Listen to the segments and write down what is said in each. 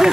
An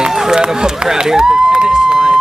incredible crowd here at the finish line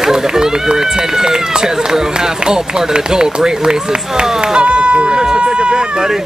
for the Old Agoura 10K, Chesebro half, all part of the dual great races. You missed a big event, buddy.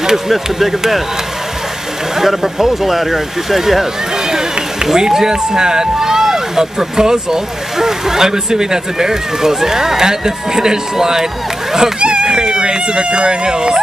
You just missed a big event. You got a proposal out here, and she said yes. We just had a proposal, I'm assuming that's a marriage proposal, at the finish line of the Great Race of Agoura Hills.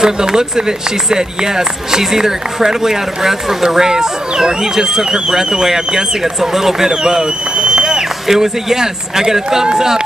From the looks of it, she said yes. She's either incredibly out of breath from the race, or he just took her breath away. I'm guessing it's a little bit of both. It was a yes. I got a thumbs up.